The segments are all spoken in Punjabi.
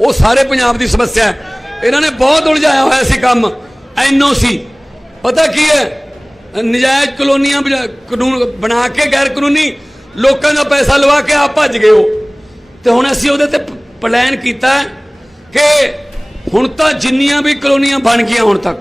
ਉਹ ਸਾਰੇ ਪੰਜਾਬ ਦੀ ਸਮੱਸਿਆ ਹੈ। ਇਹਨਾਂ ਨੇ ਬਹੁਤ ਉਲਝਾਇਆ ਹੋਇਆ ਸੀ ਕੰਮ। ਐਨਓਸੀ। ਪਤਾ ਕੀ ਹੈ? ਨਜਾਇਜ਼ ਕਲੋਨੀਆਂ ਬਣਾ- ਕਾਨੂੰਨ ਬਣਾ ਕੇ ਗੈਰ ਕਾਨੂੰਨੀ ਲੋਕਾਂ ਦਾ ਪੈਸਾ ਲਵਾ ਕੇ ਆਪ ਭੱਜ ਗਏ ਉਹ। ਤੇ ਹੁਣ ਅਸੀਂ ਉਹਦੇ ਤੇ ਪਲਾਨ ਕੀਤਾ ਕਿ ਹੁਣ ਤਾਂ ਜਿੰਨੀਆਂ ਵੀ ਕਲੋਨੀਆਂ ਬਣ ਗਈਆਂ ਹੁਣ ਤੱਕ,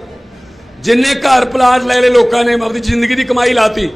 ਜਿੰਨੇ ਘਰ ਪਲਾਟ ਲੈ ਲਏ ਲੋਕਾਂ ਨੇ ਆਪਣੀ ਜ਼ਿੰਦਗੀ ਦੀ ਕਮਾਈ ਲਾਤੀ,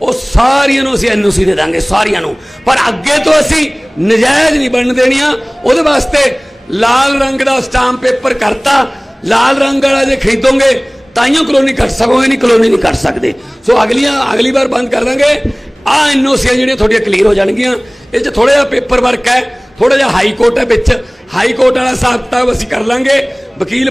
ਉਹ ਸਾਰੀਆਂ ਨੂੰ ਅਸੀਂ ਐਨਓਸੀ ਦੇ ਦਾਂਗੇ, ਸਾਰੀਆਂ ਨੂੰ। ਪਰ ਅੱਗੇ ਤੋਂ ਅਸੀਂ ਨਜਾਇਜ਼ ਨਹੀਂ ਬਣਨ ਦੇਣੀਆਂ। ਉਹਦੇ ਵਾਸਤੇ ਲਾਲ ਰੰਗ ਦਾ ਸਟਾਮ ਪੇਪਰ ਕਰਤਾ, ਲਾਲ ਰੰਗ ਵਾਲਾ ਜੇ ਖਰੀਦੋਗੇ ਤਾਈਓ ਕਲੋਨੀ ਕੱਟ ਸਕੋਗੇ, ਨਹੀਂ ਕਲੋਨੀ ਨਹੀਂ ਕੱਟ ਸਕਦੇ। ਸੋ ਅਗਲੀਆਂ, ਅਗਲੀ ਵਾਰ ਬੰਦ ਕਰ ਦਾਂਗੇ। ਆ ਐਨਓਸੀਆਂ ਜਿਹੜੀਆਂ ਤੁਹਾਡੀਆਂ ਕਲੀਅਰ ਹੋ ਜਾਣਗੀਆਂ। ਇਹ 'ਚ ਥੋੜਾ ਜਿਹਾ ਪੇਪਰ ਵਰਕ ਹੈ ਥੋੜਾ ਜਿਹਾ ਹਾਈ ਕੋਰਟ ਹੈ ਵਿੱਚ। ਹਾਈ ਕੋਰਟ ਵਾਲਾ ਹਿਸਾਬ ਕਿਤਾਬ ਅਸੀਂ ਕਰ ਲਾਂਗੇ। ਵਕੀਲ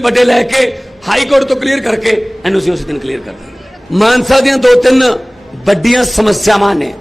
ਵੱਡੇ ਲੈ ਕੇ ਹਾਈ ਕੋਰਟ ਤੋਂ ਕਲੀਅਰ ਕਰਕੇ ਐਨਓਸੀ ਉਸ ਦਿਨ ਕਲੀਅਰ ਕਰ ਦਾਂਗੇ। ਮਾਨਸਾ ਦੀਆਂ ਦੋ ਤਿੰਨ ਵੱਡੀਆਂ ਸਮੱਸਿਆਵਾਂ ਨੇ।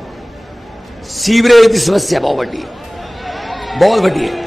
ਸੀਵਰੇਜ ਦੀ ਸਮੱਸਿਆ ਬਹੁਤ ਵੱਡੀ ਹੈ। ਬਹੁਤ ਵੱਡੀ ਹੈ।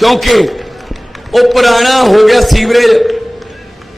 ਕਿਉਂਕਿ ਉਹ ਪੁਰਾਣਾ ਹੋ ਗਿਆ ਸੀਵਰੇਜ,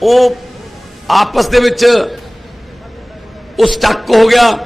ਉਹ ਆਪਸ ਦੇ ਵਿੱਚ ਉਹ ਸਟਕ ਹੋ ਗਿਆ,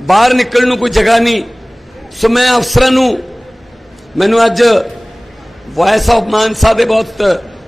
ਬਾਹਰ ਨਿਕਲਣ ਨੂੰ ਕੋਈ ਜਗ੍ਹਾ ਨਹੀਂ। ਸੋ ਮੈਂ ਅਫਸਰਾਂ ਨੂੰ, ਮੈਨੂੰ ਅੱਜ ਵਾਇਸ ਆਫ ਮਾਨਸਾ ਦੇ ਬਹੁਤ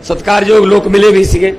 ਸਤਿਕਾਰਯੋਗ ਲੋਕ ਮਿਲੇ ਵੀ ਸੀਗੇ।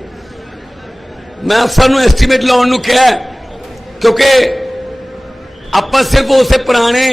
ਮੈਂ ਅਫਸਰ ਨੂੰ ਐਸਟੀਮੇਟ ਲਾਉਣ ਨੂੰ ਕਿਹਾ ਕਿਉਂਕਿ ਆਪਾਂ ਸਿਰਫ ਉਸੇ ਪੁਰਾਣੇ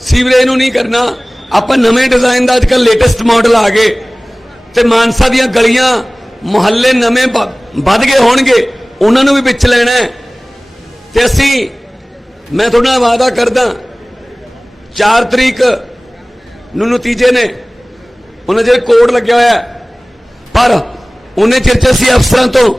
ਸੀਵਰੇਜ ਨੂੰ ਨਹੀਂ ਕਰਨਾ ਆਪਾਂ ਨਵੇਂ ਡਿਜ਼ਾਈਨ ਦਾ ਅੱਜਕੱਲ ਲੇਟੈਸਟ ਮਾਡਲ ਆ ਗਏ ਤੇ ਮਾਨਸਾ ਦੀਆਂ ਗਲੀਆਂ ਮੁਹੱਲੇ ਨਵੇਂ ਵ- ਵੱਧ ਗਏ ਹੋਣਗੇ, ਉਹਨਾਂ ਨੂੰ ਵੀ ਵਿੱਚ ਲੈਣਾ ਹੈ। ਤੇ ਅਸੀਂ, ਮੈਂ ਤੁਹਾਡੇ ਨਾਲ ਵਾਅਦਾ ਕਰਦਾ 4 ਤਰੀਕ ਨੂੰ ਨਤੀਜੇ ਨੇ, ਉਹਨਾਂ ਜਿਹੜੇ ਕੋਡ ਲੱਗਿਆ ਹੋਇਆ ਪਰ ਉਹਨੇ ਚਿਰ ਚ ਅਸੀਂ ਅਫਸਰਾਂ ਤੋਂ,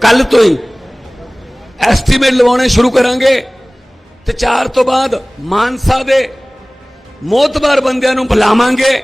ਕੱਲ ਤੋਂ ਹੀ ਐਸਟੀਮੇਟ ਲਵਾਉਣੇ ਸ਼ੁਰੂ ਕਰਾਂਗੇ ਤੇ 4 ਤੋਂ ਬਾਅਦ ਮਾਨਸਾ ਦੇ ਮੋਤਬਾਰ ਬੰਦਿਆਂ ਨੂੰ ਬੁਲਾਵਾਂਗੇ,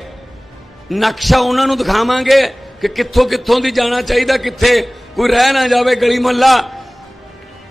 ਨਕਸ਼ਾ ਉਹਨਾਂ ਨੂੰ ਦਿਖਾਵਾਂਗੇ ਕਿ ਕਿੱਥੋਂ ਕਿੱਥੋਂ ਦੀ ਜਾਣਾ ਚਾਹੀਦਾ, ਕਿੱਥੇ ਕੋਈ ਰਹਿ ਨਾ ਜਾਵੇ ਗਲੀ ਮੁਹੱਲਾ।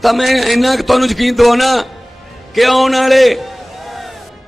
ਤਾਂ ਮੈਂ ਇੰਨਾ ਕੁ ਤੁਹਾਨੂੰ ਯਕੀਨ ਦਿਵਾਉਣਾ ਕਿ ਆਉਣ ਵਾਲੇ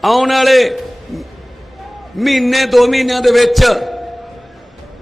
ਆਉਣ ਵਾਲੇ ਮਹੀਨੇ, ਦੋ ਮਹੀਨਿਆਂ ਦੇ ਵਿੱਚ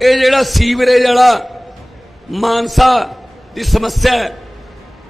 ਇਹ ਜਿਹੜਾ ਸੀਵਰੇਜ ਵਾਲਾ ਮਾਨਸਾ ਦੀ ਸਮੱਸਿਆ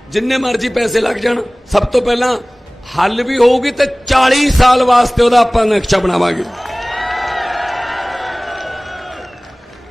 ਜਿੰਨੇ ਮਰਜ਼ੀ ਪੈਸੇ ਲੱਗ ਜਾਣ, ਸਭ ਤੋਂ ਪਹਿਲਾਂ ਹੱਲ ਵੀ ਹੋਊਗੀ ਤੇ 40 ਸਾਲ ਵਾਸਤੇ ਉਹਦਾ ਆਪਾਂ ਨਕਸ਼ਾ ਬਣਾਵਾਂਗੇ।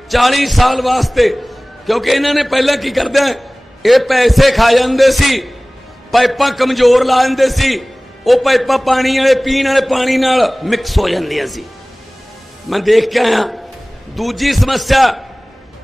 40 ਸਾਲ ਵਾਸਤੇ, ਕਿਉਂਕਿ ਇਹਨਾਂ ਨੇ ਪਹਿਲਾਂ ਕੀ ਕਰਦੇ ਇਹ ਪੈਸੇ ਖਾ ਜਾਂਦੇ ਸੀ, ਪਾਈਪਾਂ ਕਮਜ਼ੋਰ ਲਾ ਦਿੰਦੇ ਸੀ, ਉਹ ਪਾਈਪਾਂ ਪਾਣੀ ਵਾਲੇ, ਪੀਣ ਵਾਲੇ ਪਾਣੀ ਨਾਲ ਮਿਕਸ ਹੋ ਜਾਂਦੀਆਂ ਸੀ। ਮੈਂ ਦੇਖ ਕੇ ਆਇਆ। ਦੂਜੀ ਸਮੱਸਿਆ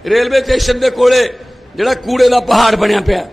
ਰੇਲਵੇ ਸਟੇਸ਼ਨ ਦੇ ਕੋਲੇ ਜਿਹੜਾ ਕੂੜੇ ਦਾ ਪਹਾੜ ਬਣਿਆ ਪਿਆ।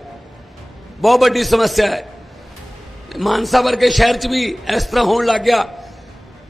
ਬਹੁਤ ਵੱਡੀ ਸਮੱਸਿਆ ਹੈ। ਮਾਨਸਾ ਵਰਗੇ ਸ਼ਹਿਰ 'ਚ ਵੀ ਇਸ ਤਰ੍ਹਾਂ ਹੋਣ ਲੱਗ ਗਿਆ।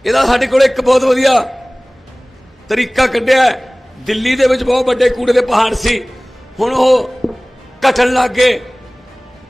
ਇਹਦਾ ਸਾਡੇ ਕੋਲ ਇੱਕ ਬਹੁਤ ਵਧੀਆ ਤਰੀਕਾ ਕੱਢਿਆ ਦਿੱਲੀ ਦੇ ਵਿੱਚ ਬਹੁਤ ਵੱਡੇ ਕੂੜੇ ਦੇ ਪਹਾੜ ਸੀ। ਹੁਣ ਉਹ ਘਟਣ ਲੱਗ ਗਏ।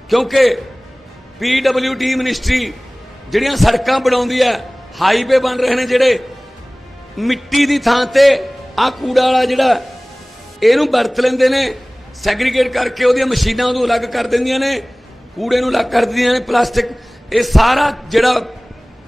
ਕਿਉਂਕਿ ਪੀਡਬਲਯੂਡੀ ਮਿਨਿਸਟਰੀ ਜਿਹੜੀਆਂ ਸੜਕਾਂ ਬਣਾਉਂਦੀ ਹੈ, ਹਾਈਵੇ ਬਣ ਰਹੇ ਨੇ ਜਿਹੜੇ, ਮਿੱਟੀ ਦੀ ਥਾਂ ਤੇ ਆ ਕੂੜਾ ਵਾਲਾ ਜਿਹੜਾ, ਇਹਨੂੰ ਵਰਤ ਲੈਂਦੇ ਨੇ, ਸੈਗਰੀਗੇਟ ਕਰਕੇ ਉਹਦੀਆਂ ਮਸ਼ੀਨਾਂ ਉਹਨੂੰ ਅਲੱਗ ਕਰ ਦਿੰਦੀਆਂ ਨੇ। ਕੂੜੇ ਨੂੰ ਲੱਗ ਕਰ ਦਿੰਦੀਆਂ ਨੇ ਪਲਾਸਟਿਕ। ਇਹ ਸਾਰਾ ਜਿਹੜਾ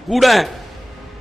ਕੂੜਾ ਹੈ,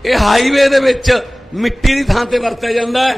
ਇਹ ਹਾਈਵੇ ਦੇ ਵਿੱਚ ਮਿੱਟੀ ਦੀ ਥਾਂ ਤੇ ਵਰਤਿਆ ਜਾਂਦਾ ਹੈ।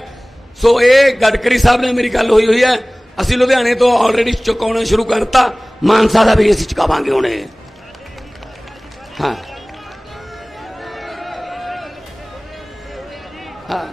ਸੋ ਇਹ ਗਡਕਰੀ ਸਾਹਿਬ ਨਾਲ ਮੇਰੀ ਗੱਲ ਹੋਈ ਹੋਈ ਹੈ। ਅਸੀਂ ਲੁਧਿਆਣੇ ਤੋਂ ਆਲਰੇਡੀ ਚੁਕਾਉਣਾ ਸ਼ੁਰੂ ਕਰਤਾ। ਮਾਨਸਾ ਦਾ ਵੀ ਅਸੀਂ ਚੁਕਾਵਾਂਗੇ ਹੁਣੇ। ਹਾਂ। ਹਾਂ।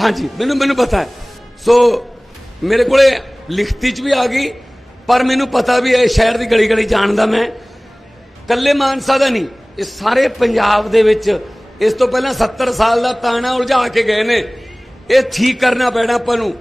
ਹਾਂਜੀ, ਮੈਨੂੰ ਮੈਨੂੰ ਪਤਾ ਹੈ। ਸੋ ਮੇਰੇ ਕੋਲੇ ਲਿਖਤੀ ਚ ਵੀ ਆ ਗਈ, ਪਰ ਮੈਨੂੰ ਪਤਾ ਵੀ ਹੈ ਸ਼ਹਿਰ ਦੀ ਗਲੀ ਗਲੀ ਜਾਣਦਾ ਮੈਂ। ਕੱਲੇ ਮਾਨਸਾ ਦਾ ਨਹੀਂ, ਇਹ ਸਾਰੇ ਪੰਜਾਬ ਦੇ ਵਿੱਚ ਇਸ ਤੋਂ ਪਹਿਲਾਂ 70 ਸਾਲ ਦਾ ਤਾਣਾ ਉਲਝਾ ਕੇ ਗਏ ਨੇ। ਇਹ ਠੀਕ ਕਰਨਾ ਪੈਣਾ ਆਪਾਂ ਨੂੰ।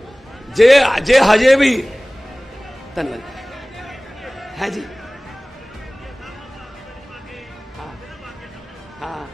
ਜੇ ਜੇ ਹਜੇ ਵੀ ਧੰਨਵਾਦ। ਹੈ ਜੀ? ਹਾਂ।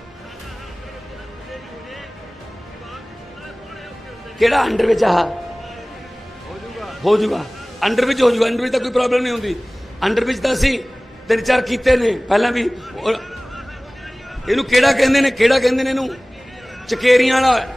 ਕਿਹੜਾ ਅੰਡਰ ਵਿੱਚ ਆ? ਹੋ ਜਾਊਗਾ ਅੰਡਰ ਵਿੱਚ ਹੋ ਜਾਊਗਾ ਅੰਡਰ ਵਿੱਚ ਤਾਂ ਕੋਈ ਪ੍ਰੋਬਲਮ ਨਹੀਂ ਹੁੰਦੀ। ਅੰਡਰ ਵਿੱਚ ਤਾਂ ਅਸੀਂ ਤਿੰਨ ਚਾਰ ਕੀਤੇ ਨੇ। ਪਹਿਲਾਂ ਵੀ ਇਹਨੂੰ ਕਿਹੜਾ ਕਹਿੰਦੇ ਨੇ, ਕਿਹੜਾ ਕਹਿੰਦੇ ਨੇ ਇਹਨੂੰ? ਚਕੇਰੀਆਂ ਵਾਲਾ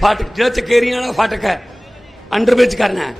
ਫਾਟਕ, ਜਿਹੜਾ ਚਕੇਰੀਆਂ ਵਾਲਾ ਫਾਟਕ ਹੈ, ਅੰਡਰ ਵਿੱਚ ਕਰਨਾ ਹੈ।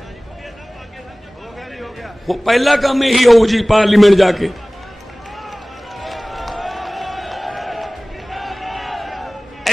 ਉਹ ਪਹਿਲਾ ਕੰਮ ਇਹੀ ਹੋਊ ਜੀ ਪਾਰਲੀਮੈਂਟ ਜਾ ਕੇ।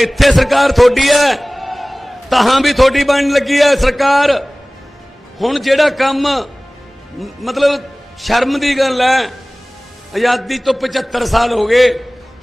ਇੱਥੇ ਸਰਕਾਰ ਤੁਹਾਡੀ ਹੈ ਤਹਾਂ ਵੀ ਤੁਹਾਡੀ ਬਣਨ ਲੱਗੀ ਹੈ ਸਰਕਾਰ। ਹੁਣ ਜਿਹੜਾ ਕੰਮ, ਮਤਲਬ ਸ਼ਰਮ ਦੀ ਗੱਲ ਹੈ, ਆਜ਼ਾਦੀ ਤੋਂ 75 ਸਾਲ ਹੋ ਗਏ,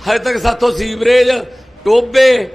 ਹਜੇ ਤੱਕ ਸਾਥੋਂ ਸੀਵਰੇਜ, ਟੋਬੇ,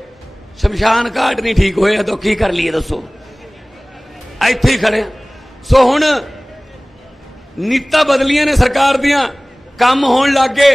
ਸ਼ਮਸ਼ਾਨ ਘਾਟ ਨਹੀਂ ਠੀਕ ਹੋਇਆ ਤਾਂ ਕੀ ਕਰ ਲਈਏ ਦੱਸੋ? ਇੱਥੇ ਹੀ ਖੜੇ ਹਾਂ। ਸੋ ਹੁਣ ਨੀਤਾਂ ਬਦਲੀਆਂ ਨੇ ਸਰਕਾਰ ਦੀਆਂ, ਕੰਮ ਹੋਣ ਲੱਗੇ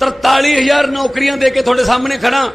43000 ਨੌਕਰੀਆਂ ਦੇ ਕੇ ਤੁਹਾਡੇ ਸਾਹਮਣੇ ਖੜਾ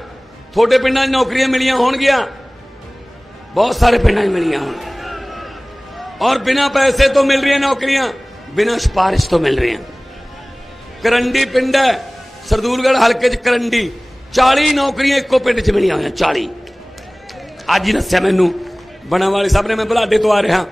ਤੁਹਾਡੇ ਪਿੰਡਾਂ 'ਚ ਨੌਕਰੀਆਂ ਮਿਲੀਆਂ ਹੋਣਗੀਆਂ। ਬਹੁਤ ਸਾਰੇ ਪਿੰਡਾਂ 'ਚ ਮਿਲੀਆਂ ਹੋਣ ਔਰ ਬਿਨਾਂ ਪੈਸੇ ਤੋਂ ਮਿਲ ਰਹੀਆਂ ਨੌਕਰੀਆਂ ਬਿਨਾਂ ਸਿਫਾਰਿਸ਼ ਤੋਂ ਮਿਲ ਰਹੀਆਂ ਕਰੰਡੀ ਪਿੰਡ ਹੈ ਸਰਦੂਲਗੜ੍ਹ ਹਲਕੇ 'ਚ ਕਰੰਡੀ 40 ਨੌਕਰੀਆਂ ਇੱਕੋ ਪਿੰਡ 'ਚ ਮਿਲੀਆਂ ਹੋਈਆਂ 40 ਅੱਜ ਹੀ ਦੱਸਿਆ ਮੈਨੂੰ ਬਣਾ ਵਾਲੇ ਸਾਹਿਬ ਨੇ ਮੈਂ ਬੁਲਾਡੇ ਤੋਂ ਆ ਰਿਹਾ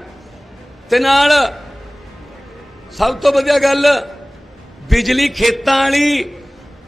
ਤੇ ਨਾਲ ਸਭ ਤੋਂ ਵਧੀਆ ਗੱਲ ਬਿਜਲੀ ਖੇਤਾਂ ਵਾਲੀ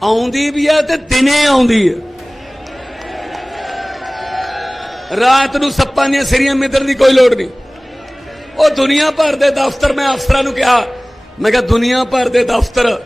ਆਉਂਦੀ ਵੀ ਹੈ ਤੇ ਦਿਨੇ ਆਉਂਦੀ ਹੈ ਰਾਤ ਨੂੰ ਸੱਪਾਂ ਦੀਆਂ ਸਿਰੀਆਂ ਮਿੱਧਣ ਦੀ ਕੋਈ ਲੋੜ ਨਹੀਂ ਉਹ ਦੁਨੀਆ ਭਰ ਦੇ ਦਫ਼ਤਰ, ਮੈਂ ਅਫਸਰਾਂ ਨੂੰ ਕਿਹਾ, ਮੈਂ ਕਿਹਾ, ਦੁਨੀਆ ਭਰ ਦੇ ਦਫ਼ਤਰ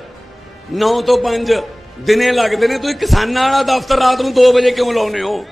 9 ਤੋਂ 5 ਦਿਨੇ ਲੱਗਦੇ ਨੇ। ਤੁਸੀਂ ਕਿਸਾਨਾਂ ਵਾਲਾ ਦਫ਼ਤਰ ਰਾਤ ਨੂੰ 2 ਵਜੇ ਕਿਉਂ ਲਾਉਨੇ ਹੋ?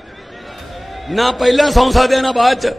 ਨਾ ਪਹਿਲਾਂ ਸੌਂ ਸਕਦੇ, ਨਾ ਬਾਅਦ ਚ।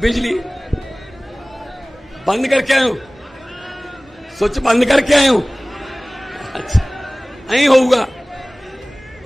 ਬਿਜਲੀ ਬੰਦ ਕਰਕੇ ਆਇਓ। ਸੁੱਚ ਬੰਦ ਕਰਕੇ ਆਇਓ। ਅੱਛਾ, ਐਂ ਹੋਊਗਾ।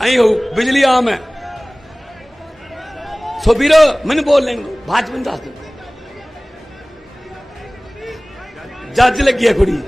ਐਂ ਹੋਊ, ਬਿਜਲੀ ਆਮ ਹੈ। ਸੋ ਵੀਰੋ, ਮੈਨੂੰ ਬੋਲ ਲੈਣ ਦਿਓ। ਬਾਅਦ ਚ ਮੈਨੂੰ ਦੱਸ ਦਿੰਦਾ ਜੱਜ ਲੱਗੀ ਹੈ ਕੁੜੀ।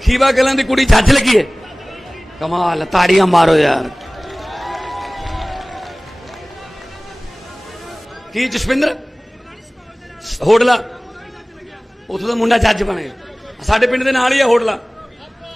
ਖੀਵਾ ਗਲਾਂ ਦੀ ਕੁੜੀ ਜੱਜ ਲੱਗੀ ਹੈ। ਕਮਾਲ, ਤਾੜੀਆਂ ਮਾਰੋ ਯਾਰ। ਕੀ ਜਸਵਿੰਦਰ? ਹੋਟਲਾ। ਉਥੋਂ ਦਾ ਮੁੰਡਾ ਜੱਜ ਬਣਿਆ ਸਾਡੇ ਪਿੰਡ ਦੇ ਨਾਲ ਹੀ ਹੈ ਹੋਟਲਾ।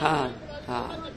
ਹਾਂ ਹਾਂ।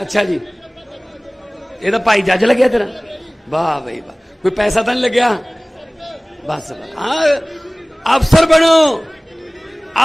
ਅੱਛਾ ਜੀ। ਇਹਦਾ ਭਾਈ ਜੱਜ ਲੱਗਿਆ ਤੇਰਾ? ਵਾਹ ਬਈ ਵਾਹ। ਕੋਈ ਪੈਸਾ ਤਾਂ ਨਹੀਂ ਲੱਗਿਆ? ਬਸ ਬਸ। ਹਾਂ। ਅਫਸਰ ਬਣੋ।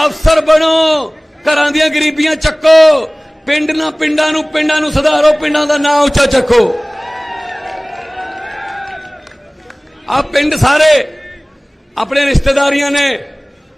ਅਫਸਰ ਬਣੋ। ਘਰਾਂ ਦੀਆਂ ਗਰੀਬੀਆਂ ਚੱਕੋ। ਪਿੰਡ ਨਾ ਪਿੰਡਾਂ ਨੂੰ ਪਿੰਡਾਂ ਨੂੰ ਸੁਧਾਰੋ। ਪਿੰਡਾਂ ਦਾ ਨਾਂ ਉੱਚਾ ਚੱਕੋ। ਆ ਪਿੰਡ ਸਾਰੇ ਆਪਣੇ ਰਿਸ਼ਤੇਦਾਰੀਆਂ ਨੇ।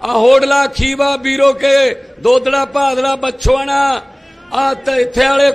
ਆ ਹੋੜਲਾ ਖੀਵਾ ਬੀਰੋ ਕੇ ਦੋਦੜਾ ਭਾਦੜਾ ਬਛਵਾਣਾ ਆ ਤੇ ਇੱਥੇ ਵਾਲੇ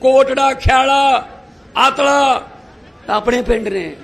ਕੋਟੜਾ, ਖਿਆਲਾ, ਆਤਲਾ ਆਪਣੇ ਪਿੰਡ ਨੇ।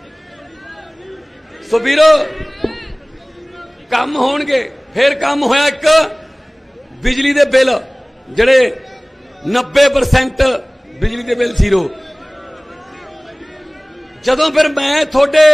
ਸੋ ਵੀਰੋ ਕੰਮ ਹੋਣਗੇ, ਫਿਰ ਕੰਮ ਹੋਇਆ ਇੱਕ ਬਿਜਲੀ ਦੇ ਬਿੱਲ, ਜਿਹੜੇ 90% ਬਿਜਲੀ ਦੇ ਬਿੱਲ ਜ਼ੀਰੋ। ਜਦੋਂ ਫਿਰ ਮੈਂ ਤੁਹਾਡੇ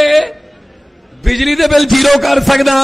ਬਿਜਲੀ ਦੇ ਬਿੱਲ ਜ਼ੀਰੋ ਕਰ ਸਕਦਾ,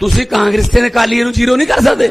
ਤੁਸੀਂ ਕਾਂਗਰਸ ਤੇ ਅਕਾਲੀ ਨੂੰ ਜ਼ੀਰੋ ਨਹੀਂ ਕਰ ਸਕਦੇ।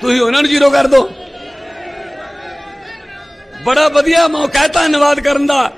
ਤੁਸੀਂ ਉਹਨਾਂ ਨੂੰ ਜ਼ੀਰੋ ਕਰ ਦਿਓ ਬੜਾ ਵਧੀਆ ਮੌਕਾ ਹੈ ਧੰਨਵਾਦ ਕਰਨ ਦਾ।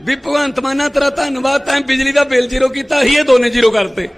ਵੀ ਭਗਵੰਤ ਮਾਨਾ ਤੇਰਾ ਧੰਨਵਾਦ ਤੈਂ ਬਿਜਲੀ ਦਾ ਬਿੱਲ ਜ਼ੀਰੋ ਕੀਤਾ ਹੀ ਇਹ ਦੋਨੇ ਜ਼ੀਰੋ ਕਰਤੇ।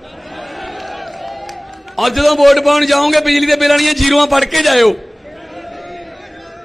ਔਰ ਜਦੋਂ ਵੋਟ ਪਾਉਣ ਜਾਓਗੇ, ਬਿਜਲੀ ਦੇ ਬਿੱਲ ਵਾਲੀਆਂ ਜ਼ੀਰੋਆਂ ਪੜ ਕੇ ਜਾਇਓ।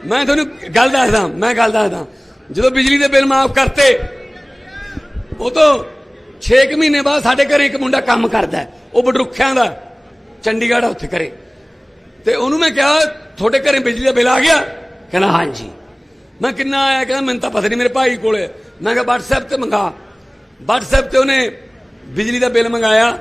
ਮੈਂ ਤੁਹਾਨੂੰ ਗੱਲ ਦੱਸਦਾ, ਮੈਂ ਗੱਲ ਦੱਸਦਾ। ਜਦੋਂ ਬਿਜਲੀ ਦੇ ਬਿੱਲ ਮਾਫ ਕਰਤੇ, ਉਹ ਤੋਂ 6 ਮਹੀਨੇ ਬਾਅਦ ਸਾਡੇ ਘਰੇ ਇੱਕ ਮੁੰਡਾ ਕੰਮ ਕਰਦਾ ਉਹ ਬਡਰੁੱਖਿਆਂ ਦਾ, ਚੰਡੀਗੜ੍ਹ ਉੱਥੇ ਕਰੇ ਤੇ ਉਹਨੂੰ ਮੈਂ ਕਿਹਾ, ਤੁਹਾਡੇ ਘਰੇ ਬਿਜਲੀ ਦਾ ਬਿੱਲ ਆ ਗਿਆ? ਕਹਿੰਦਾ, ਹਾਂਜੀ। ਮੈਂ ਕਿੰਨਾ ਆਇਆ, ਕਹਿੰਦਾ, ਮੈਨੂੰ ਤਾਂ ਪਤਾ ਨਹੀਂ ਮੇਰੇ ਭਾਈ ਕੋਲੇ ਮੈਂ ਕਿਹਾ, WhatsApp ਤੇ ਮੰਗਾ। WhatsApp ਤੇ ਉਹਨੇ ਬਿਜਲੀ ਦਾ ਬਿੱਲ ਮੰਗਾਇਆ।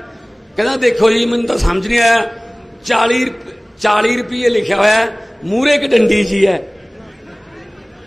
ਕਹਿੰਦਾ, ਦੇਖੋ ਜੀ, ਮੈਨੂੰ ਤਾਂ ਸਮਝ ਨਹੀਂ ਆਇਆ। 40 ਰੁਪ- 40 ਰੁਪਏ ਲਿਖਿਆ ਹੋਇਆ ਹੈ। ਮੂਰੇ ਇੱਕ ਡੰਡੀ ਜੀ ਹੈ।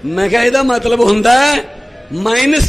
ਮੈਂ ਕਿਹਾ, ਇਹਦਾ ਮਤਲਬ ਹੁੰਦਾ ਹੈ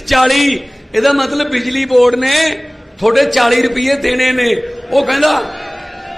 40 ਇਹਦਾ ਮਤਲਬ ਬਿਜਲੀ ਬੋਰਡ ਨੇ ਤੁਹਾਡੇ 40 ਰੁਪਏ ਦੇਣੇ ਨੇ। ਉਹ ਕਹਿੰਦਾ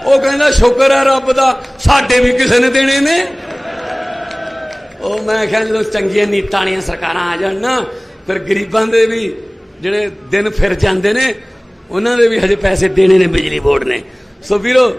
ਉਹ ਕਹਿੰਦਾ, ਸ਼ੁਕਰ ਹੈ ਰੱਬ ਦਾ, ਸਾਡੇ ਵੀ ਕਿਸੇ ਨੇ ਦੇਣੇ ਨੇ। ਉਹ ਮੈਂ ਕਿਹਾ, ਜਦੋਂ ਚੰਗੀਆਂ ਨੀਤਾਂ ਵਾਲੀਆਂ ਸਰਕਾਰਾਂ ਆ ਜਾਣ ਨਾ ਫਿਰ ਗਰੀਬਾਂ ਦੇ ਵੀ ਜਿਹੜੇ ਦਿਨ ਫਿਰ ਜਾਂਦੇ ਨੇ, ਉਹਨਾਂ ਦੇ ਵੀ ਹਜੇ ਪੈਸੇ ਦੇਣੇ ਨੇ ਬਿਜਲੀ ਬੋਰਡ ਨੇ। ਸੋ ਵੀਰੋ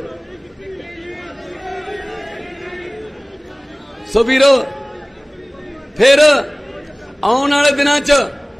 ਸੋ ਵੀਰੋ, ਫਿਰ ਆਉਣ ਵਾਲੇ ਦਿਨਾਂ 'ਚ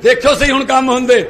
ਦੇਖਿਓ ਸਹੀ ਹੁਣ ਕੰਮ ਹੁੰਦੇ।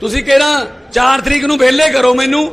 ਤੁਸੀਂ ਕਿਹੜਾ 4 ਤਰੀਕ ਨੂੰ ਵਿਹਲੇ ਕਰੋ ਮੈਨੂੰ।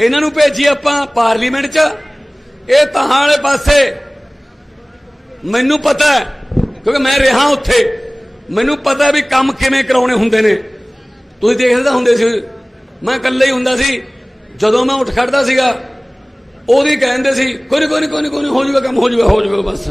ਇਹਨਾਂ ਨੂੰ ਭੇਜੀ ਆਪਾਂ ਪਾਰਲੀਮੈਂਟ 'ਚ। ਇਹ ਤਾਂ ਵਾਲੇ ਪਾਸੇ ਮੈਨੂੰ ਪਤਾ ਕਿਉਂਕਿ ਮੈਂ ਰਿਹਾ ਉੱਥੇ। ਮੈਨੂੰ ਪਤਾ ਵੀ ਕੰਮ ਕਿਵੇਂ ਕਰਾਉਣੇ ਹੁੰਦੇ ਨੇ। ਤੁਸੀਂ ਦੇਖਦੇ ਤਾਂ ਹੁੰਦੇ ਸੀ। ਮੈਂ ਇਕੱਲਾ ਹੀ ਹੁੰਦਾ ਸੀ। ਜਦੋਂ ਮੈਂ ਉੱਠ ਖੜਦਾ ਸੀਗਾ ਉਹਦੀ ਕਹਿੰਦੇ ਸੀ ਕੋਈ ਨੀ, ਕੋਈ ਨੀ, ਕੋਈ ਨੀ, ਹੋ ਜਾਊਗਾ ਕੰਮ ਹੋ ਜਾਊਗਾ ਹੋ ਜਾਊਗਾ ਬਸ।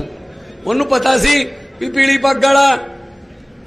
ਉਹਨੂੰ ਪਤਾ ਸੀ ਵੀ ਪੀਲੀ ਪੱਗ ਵਾਲਾ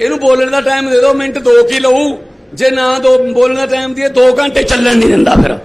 ਇਹਨੂੰ ਬੋਲਣ ਦਾ ਟਾਈਮ ਦੇ ਦਿਓ ਮਿੰਟ ਦੋ ਕੀ ਲਊ। ਜੇ ਨਾ ਦੋ ਬੋਲਣ ਦਾ ਟਾਈਮ ਦੀਏ 2 ਘੰਟੇ ਚੱਲਣ ਨਹੀਂ ਦਿੰਦਾ ਫਿਰ।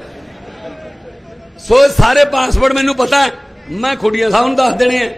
ਸੋ ਇਹ ਸਾਰੇ ਪਾਸਵਰਡ ਮੈਨੂੰ ਪਤਾ ਮੈਂ ਖੁੱਡੀਆਂ ਸਾਹਿਬ ਨੂੰ ਦੱਸ ਦੇਣੇ ਆ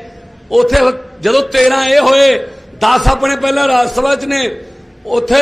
ਉੱਥੇ ਜਦੋਂ 13 ਇਹ ਹੋਏ 10 ਆਪਣੇ ਪਹਿਲਾਂ ਰਾਜ ਸਭਾ ਚ ਨੇ। ਉੱਥੇ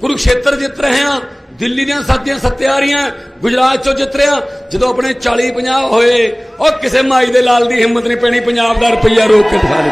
ਕੁਰੂਕਸ਼ੇਤਰ ਜਿੱਤ ਰਹੇ ਆ ਦਿੱਲੀ ਦੀਆਂ ਸਾਥੀਆਂ ਸੱਤਿਆਰੀਆਂ ਗੁਜਰਾਤ ਚੋਂ ਜਿੱਤ ਰਿਆ ਜਦੋਂ ਆਪਣੇ 40 50 ਹੋਏ, ਉਹ ਕਿਸੇ ਮਾਈ ਦੇ ਲਾਲ ਦੀ ਹਿੰਮਤ ਨਹੀਂ ਪੈਣੀ, ਪੰਜਾਬ ਦਾ ਰੁਪਈਆ ਰੋਕ ਕੇ ਦਿਖਾ ਦੇ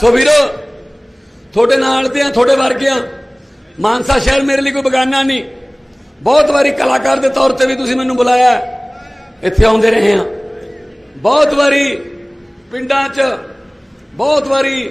ਸੋ ਵੀਰੋ, ਤੁਹਾਡੇ ਨਾਲ ਤੇ ਆ ਤੁਹਾਡੇ ਵਰਗੇ ਆ ਮਾਨਸਾ ਸ਼ਹਿਰ ਮੇਰੇ ਲਈ ਕੋਈ ਬਗਾਨਾ ਨਹੀਂ। ਬਹੁਤ ਵਾਰੀ ਕਲਾਕਾਰ ਦੇ ਤੌਰ ਤੇ ਵੀ ਤੁਸੀਂ ਮੈਨੂੰ ਬੁਲਾਇਆ। ਇੱਥੇ ਆਉਂਦੇ ਰਹੇ ਆ ਬਹੁਤ ਵਾਰੀ ਪਿੰਡਾਂ 'ਚ, ਬਹੁਤ ਵਾਰੀ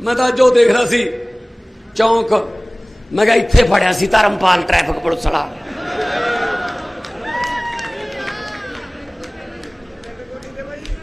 ਮੈਂ ਤਾਂ ਜੋ ਦੇਖਦਾ ਸੀ, ਚੌਂਕ। ਮੈਂ ਕਿਹਾ ਇੱਥੇ ਫੜਿਆ ਸੀ ਧਰਮਪਾਲ ਟ੍ਰੈਫਿਕ ਪੁਲਿਸ ਵਾਲਾ।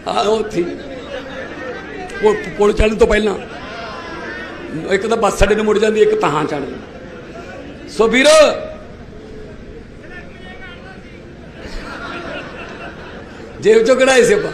ਆ ਉੱਥੇ। ਪੁਲ ਪੁਲ ਚੜ੍ਹਨ ਤੋਂ ਪਹਿਲਾਂ। ਇੱਕ ਤਾਂ ਬੱਸ ਸਾਡੇ ਨੂੰ ਮੁੜ ਜਾਂਦੀ, ਇੱਕ ਤਾਂ ਚੜ੍ਹਦੀ ਸੋ ਵੀਰੋ ਜੇਬ ਚੋਂ ਕਢਾਏ ਸੀ ਆਪਾਂ।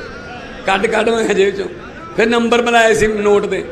ਕੱਢ ਕੱਢ ਮੈਂ ਜੇਬ ਚੋਂ। ਫਿਰ ਨੰਬਰ ਬਣਾਏ ਸੀ ਨੋਟ ਦੇ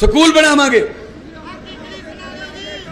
ਸਕੂਲ ਬਣਾਵਾਂਗੇ।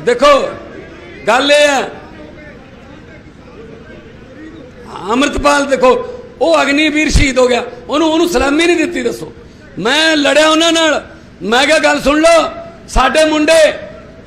ਦੇਖੋ, ਗੱਲ ਇਹ ਹੈ। ਅਮਰਤਪਾਲ ਦੇਖੋ, ਉਹ ਅਗਨੀਵੀਰ ਸ਼ਹੀਦ ਹੋ ਗਿਆ। ਉਹਨੂੰ ਉਹਨੂੰ ਸਲਾਮੀ ਨਹੀਂ ਦਿੱਤੀ, ਦੱਸੋ। ਮੈਂ ਲੜਿਆ ਉਹਨਾਂ ਨਾਲ। ਮੈਂ ਕਿਹਾ, ਗੱਲ ਸੁਣ ਲਓ। ਸਾਡੇ ਮੁੰਡੇ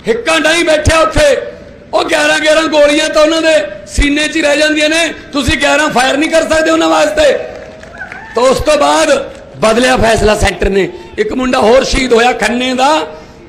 ਹਿੱਕਾਂ ਡਾਈ ਬੈਠਿਆ ਉੱਥੇ। ਉਹ 11 11 ਗੋਲੀਆਂ ਤਾਂ ਉਹਨਾਂ ਦੇ ਸੀਨੇ 'ਚ ਹੀ ਰਹਿ ਜਾਂਦੀਆਂ ਨੇ। ਤੁਸੀਂ 11 ਫਾਇਰ ਨਹੀਂ ਕਰ ਸਕਦੇ ਉਹਨਾਂ ਵਾਸਤੇ। ਤਾਂ ਉਸ ਤੋਂ ਬਾਅਦ ਬਦਲਿਆ ਫੈਸਲਾ ਸੈਂਟਰ ਨੇ। ਇੱਕ ਮੁੰਡਾ ਹੋਰ ਸ਼ਹੀਦ ਹੋਇਆ ਖੰਨੇ ਦਾ।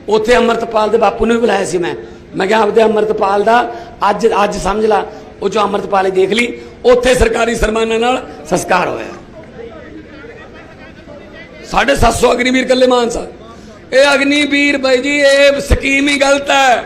ਉੱਥੇ ਅਮਰਤਪਾਲ ਦੇ ਬਾਪੂ ਨੂੰ ਬੁਲਾਇਆ ਸੀ ਮੈਂ। ਮੈਂ ਕਿਹਾ ਆਪਦੇ ਅਮਰਤਪਾਲ ਦਾ ਅੱਜ ਅੱਜ ਸਮਝ ਲਾ। ਉਹ ਜੋ ਅਮਰਤਪਾਲ ਦੇਖ ਲਈ। ਉੱਥੇ ਸਰਕਾਰੀ ਸਨਮਾਨਾਂ ਨਾਲ ਸੰਸਕਾਰ ਹੋਇਆ। 750 ਅਗਨੀਵੀਰ ਕੱਲੇ ਮਾਨਸਾ। ਇਹ ਅਗਨੀਵੀਰ ਬਾਈ ਜੀ, ਇਹ ਸਕੀਮ ਹੀ ਗਲਤ ਹੈ।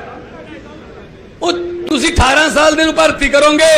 ਤੁਸੀਂ 18 ਸਾਲ ਦੇ ਨੂੰ ਭਰਤੀ ਕਰੋਗੇ।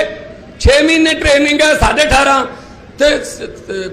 6 ਮਹੀਨੇ ਟ੍ਰੇਨਿੰਗ ਹੈ 18.5 ਤੇ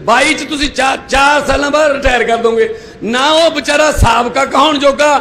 22 ਚ ਤੁਸੀਂ 4 ਸਾਲਾਂ ਬਾਅਦ ਰਿਟਾਇਰ ਕਰ ਦੋਗੇ। ਨਾ ਉਹ ਵਿਚਾਰਾ ਸਾਬਕਾ ਕਹਾਉਣ ਜੋਗਾ,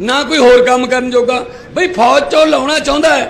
ਨਾ ਕੋਈ ਹੋਰ ਕੰਮ ਕਰਨ ਜੋਗਾ। ਬਈ ਫੌਜ ਚੋਂ ਲਾਉਣਾ ਚਾਹੁੰਦਾ ਹੈ।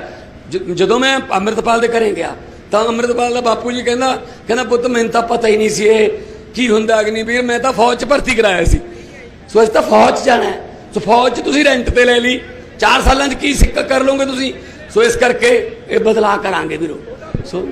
ਜਦੋਂ ਮੈਂ ਅੰਮ੍ਰਿਤਪਾਲ ਦੇ ਘਰੇ ਗਿਆ, ਤਾਂ ਅੰਮ੍ਰਿਤਪਾਲ ਦਾ ਬਾਪੂ ਜੀ ਕਹਿੰਦਾ ਕਹਿੰਦਾ, ਪੁੱਤ, ਮੈਨੂੰ ਤਾਂ ਪਤਾ ਹੀ ਨਹੀਂ ਸੀ ਇਹ ਕੀ ਹੁੰਦਾ ਅਗਨੀਵੀਰ ਮੈਂ ਤਾਂ ਫੌਜ ਚ ਭਰਤੀ ਕਰਾਇਆ ਸੀ। ਸੋ ਅਸੀਂ ਤਾਂ ਫੌਜ 'ਚ ਜਾਣਾ ਸੋ ਫੌਜ 'ਚ ਤੁਸੀਂ ਰੈਂਟ ਤੇ ਲੈ ਲਈ। 4 ਸਾਲਾਂ 'ਚ ਕੀ ਸਿੱਕਾ ਕਰ ਲਓਗੇ ਤੁਸੀਂ? ਸੋ ਇਸ ਕਰਕੇ ਇਹ ਬਦਲਾਅ ਕਰਾਂਗੇ ਵੀਰੋ। ਸੋ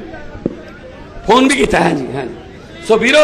ਫੋਨ ਵੀ ਕੀਤਾ ਹੈ ਜੀ, ਹਾਂ ਸੋ ਵੀਰੋ,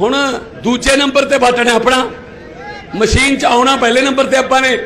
ਹੁਣ ਦੂਜੇ ਨੰਬਰ ਤੇ ਬਟਨ ਹੈ ਆਪਣਾ। ਮਸ਼ੀਨ 'ਚ ਆਉਣਾ ਪਹਿਲੇ ਨੰਬਰ ਤੇ ਆਪਾਂ ਨੇ।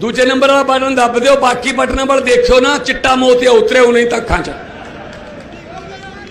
ਦੂਜੇ ਨੰਬਰ ਵਾਲਾ ਬਟਨ ਦੱਬ ਦਿਓ, ਬਾਕੀ ਬਟਨਾਂ ਵੱਲ ਦੇਖਿਓ ਨਾ, ਚਿੱਟਾ ਮੋਤੀਆ ਉਤਰਿਓ ਨਹੀਂ ਤਾਂ ਅੱਖਾਂ 'ਚ।